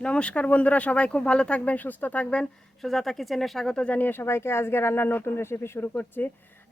নমস্কার বন্ধুরা, সবাই খুব ভালো থাকবেন, সুস্থ থাকবেন। সুজাতা কিচেনে স্বাগত জানিয়ে সবাইকে আজকে রান্নার নতুন রেসিপি শুরু করছি।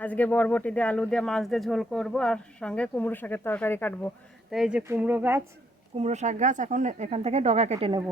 আজকে বরবটি দিয়ে আলু দিয়ে, মাছ দিয়ে ঝোল করব আর সঙ্গে কুমড়ো শাকের তরকারি কাটবো। তো এই যে কুমড়ো গাছ, কুমড়ো শাক গাছ, এখন এখান থেকে ডগা কেটে নেব।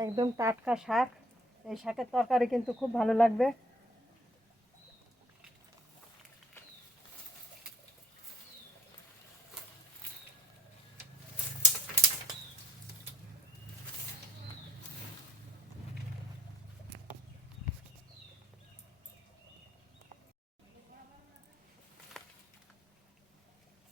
একদম টাটকা শাক। এই শাকের তরকারি কিন্তু খুব ভালো লাগবে।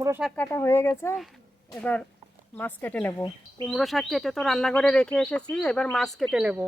কুমড়ো শাক কাটা হয়ে গেছে এবার মাছ কেটে নেব। কুমড়ো শাক কেটে তো রান্নাঘরে রেখে এসেছি এবার মাছ কেটে নেব।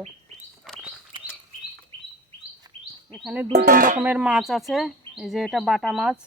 এখানে দু তিন রকমের মাছ আছে এই যে এটা বাটা মাছ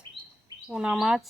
পোনা মাছ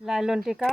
লাইলন টিকা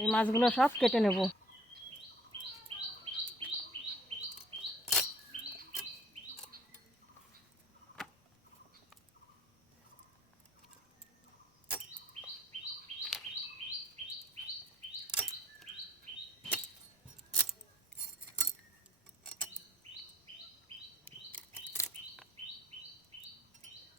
এই মাছগুলো সব কেটে নেব।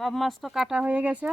সব মাছ তো কাটা হয়ে গেছে।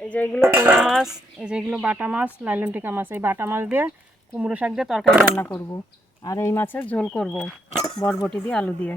এই যে এগুলো পোনা মাছ, এই যে এগুলো বাটা মাছ, লাইলন টিকা মাছ, এই বাটা মাছ দিয়ে কুমড়ো শাক দিয়ে তরকারি রান্না করব। আর এই মাছের ঝোল করব বরবটি দিয়ে, আলু দিয়ে।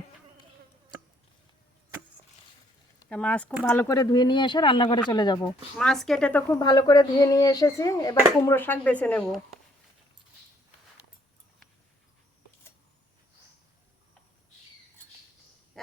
তা মাছ খুব ভালো করে ধুয়ে নিয়ে এসে রান্না রান্নাঘরে চলে যাব। মাছ কেটে তো খুব ভালো করে ধুয়ে নিয়ে এসেছি, এবার কুমড়ো শাক বেছে নেব।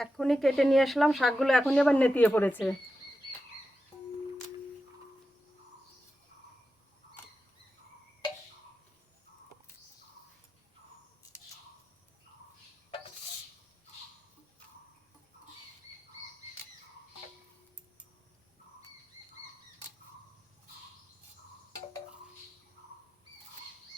এক্ষুনি কেটে নিয়ে আসলাম শাকগুলো এখনই আবার নেতিয়ে পড়েছে।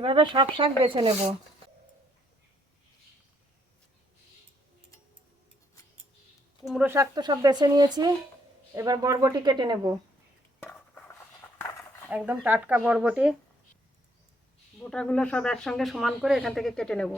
এইভাবে সব শাক বেছে নেব। কুমড়ো শাক তো সব বেছে নিয়েছি। এবার বরবটি কেটে নেব। একদম টাটকা বরবটি। গোটাগুলো সব একসঙ্গে সমান করে এখান থেকে কেটে নেব।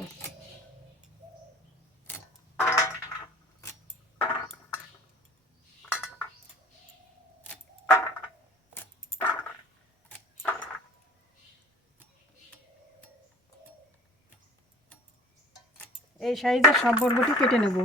এই সাইজের সব বরবটি কেটে নেব।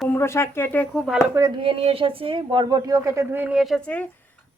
কুমড়ো শাক কেটে খুব ভালো করে ধুয়ে নিয়ে এসেছি, বরবটিও কেটে ধুয়ে নিয়ে এসেছি,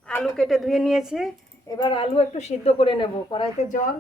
আলু কেটে ধুয়ে নিয়েছি। এবার আলু একটু সিদ্ধ করে নেব, কড়াইতে জল।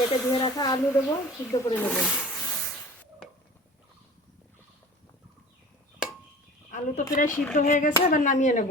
কেটে ধুয়ে রাখা আলু দেবো, সিদ্ধ করে নেব। আলু তো প্রায় সিদ্ধ হয়ে গেছে, এবার নামিয়ে নেব।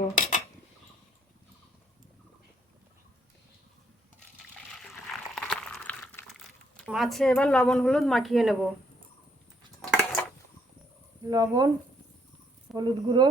মাছে এবার লবণ হলুদ মাখিয়ে নেব। লবণ, হলুদ গুঁড়ো।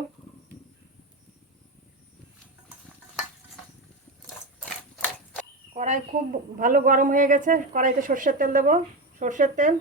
কড়াই খুব ভালো গরম হয়ে গেছে। কড়াইতে সর্ষের তেল দেবো। সর্ষের তেল,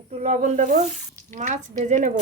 একটু লবণ দেবো, মাছ ভেজে নেব।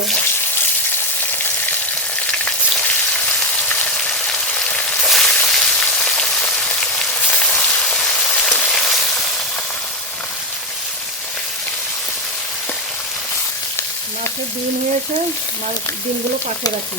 মাছের ডিম হয়েছে, মাছ ডিমগুলো পাশে রাখি।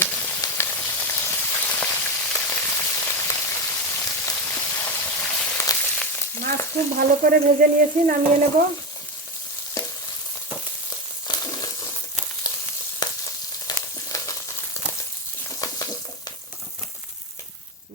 মাছ খুব ভালো করে ভেজে নিয়েছি, নামিয়ে নেব।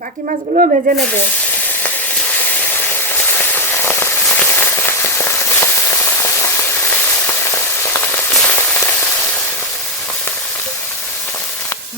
বাকি মাছগুলো ভেজে নেব।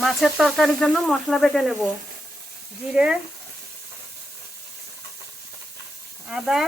মাছের তরকারির জন্য মশলা বেটে নেব। জিরে আদা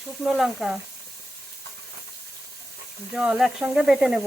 শুকনো লঙ্কা জল একসঙ্গে বেটে নেব।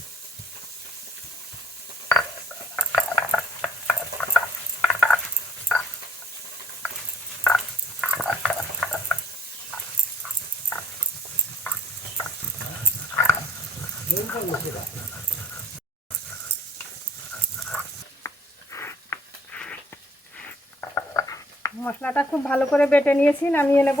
মশলাটা খুব ভালো করে বেটে নিয়েছি, নামিয়ে নেব।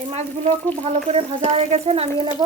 এই মাছগুলো খুব ভালো করে ভাজা হয়ে গেছে, নামিয়ে নেব।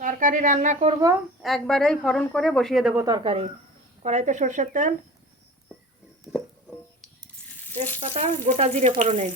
তরকারি রান্না করব, একবারেই ফরন করে বসিয়ে দেব তরকারি। কড়াইতে সর্ষের তেল, তেজপাতা, গোটা জিরে ফোড়নে।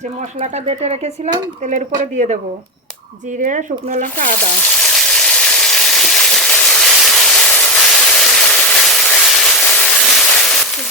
যে মশলাটা বেটে রেখেছিলাম, তেলের উপরে দিয়ে দেব। জিরে, শুকনো লঙ্কা, আদা।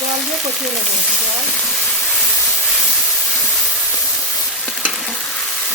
জল দিয়ে কষিয়ে নেব। জল।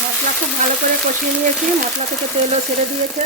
মশলা খুব ভালো করে কষিয়ে নিয়েছি। মশলা থেকে তেলও ছেড়ে দিয়েছে।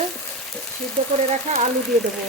সিদ্ধ করে রাখা আলু দিয়ে দেবো।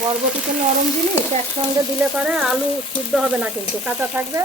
বরবটি তো নরম জিনিস, একসঙ্গে দিলে পরে আলু সিদ্ধ হবে না কিন্তু। কাঁচা থাকবে,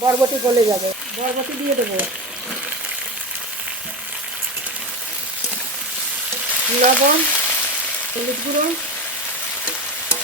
বরবটি গলে যাবে। বরবটি দিয়ে দেবো। লবণ, হলুদ গুঁড়ো।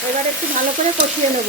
এবার একটু ভালো করে কষিয়ে নেব।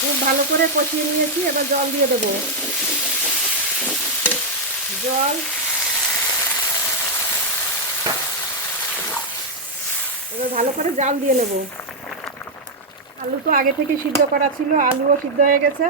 খুব ভালো করে কষিয়ে নিয়েছি, এবার জল দিয়ে দেবো। জল। এবার ভালো করে জাল দিয়ে নেব। আলু তো আগে থেকে সিদ্ধ করা ছিল, আলুও সিদ্ধ হয়ে গেছে।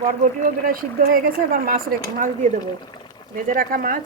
বরবটিও প্রায় সিদ্ধ হয়ে গেছে, এবার মাছ রেখে, মাছ দিয়ে দেবো। ভেজে রাখা মাছ।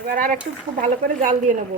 এবার আর একটু খুব ভালো করে জাল দিয়ে নেব।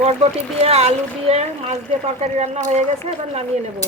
বরবটি দিয়ে, আলু দিয়ে, মাছ দিয়ে তরকারি রান্না হয়ে গেছে, এবার নামিয়ে নেব।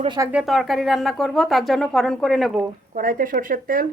কুমড়ো শাক দিয়ে তরকারি রান্না করব, তার জন্য ফরন করে নেব। কড়াইতে সর্ষের তেল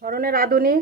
ফরনের রাঁধুনি,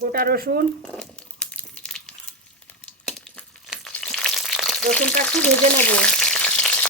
গোটা রসুন, রসুনটা একটু ভেজে নেব।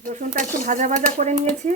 রসুনটা একটু ভাজা ভাজা করে নিয়েছি।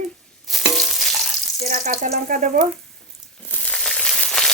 চেরা কাঁচা লঙ্কা দেবো।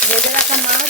ভেজে রাখা মাছ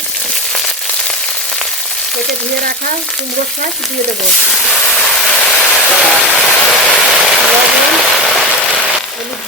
কেটে ধুয়ে রাখা কুমড়োর শাক দিয়ে দেবো। হলুদ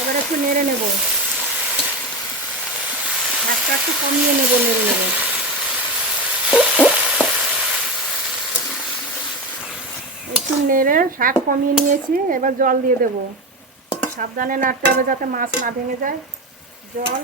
এবার একটু নেড়ে নেব। শাকটা একটু কমিয়ে নেব, নেড়ে নেব। একটু নেড়ে শাক কমিয়ে নিয়েছি, এবার জল দিয়ে দেব। সাবধানে নাড়তে হবে যাতে মাছ না ভেঙে যায়। জল।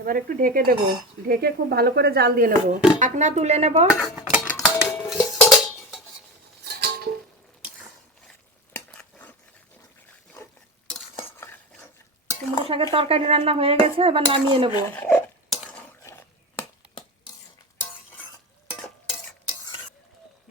এবার একটু ঢেকে দেব। ঢেকে খুব ভালো করে জাল দিয়ে নেব। ঢাকনা তুলে নেব। কুমড়ো শাকের তরকারি রান্না হয়ে গেছে, এবার নামিয়ে নেব।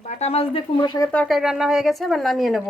বাটা মাছ দিয়ে কুমড়ো শাকের তরকারি রান্না হয়ে গেছে, এবার নামিয়ে নেব।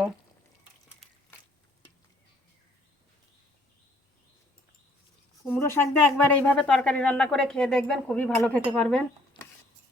কুমড়ো শাক দিয়ে একবার এইভাবে তরকারি রান্না করে খেয়ে দেখবেন, খুবই ভালো খেতে পারবেন।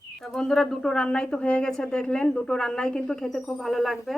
তা বন্ধুরা, দুটো রান্নাই তো হয়ে গেছে, দেখলেন। দুটো রান্নাই কিন্তু খেতে খুব ভালো লাগবে।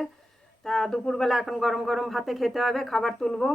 তা দুপুরবেলা এখন গরম গরম ভাতে খেতে হবে, খাবার তুলবো।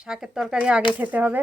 শাকের তরকারি আগে খেতে হবে।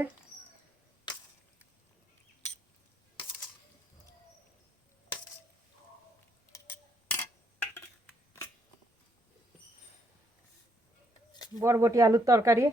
বরবটি আলুর তরকারি।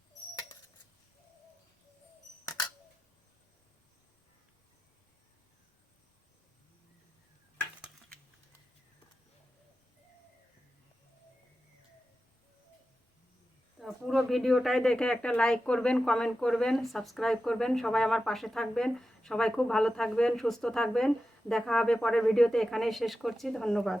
পুরো ভিডিওটাই দেখে একটা লাইক করবেন কমেন্ট করবেন সাবস্ক্রাইব করবেন, সবাই আমার পাশে থাকবেন, সবাই খুব ভালো থাকবেন, সুস্থ থাকবেন। দেখা হবে পরের ভিডিওতে, এখানেই শেষ করছি, ধন্যবাদ।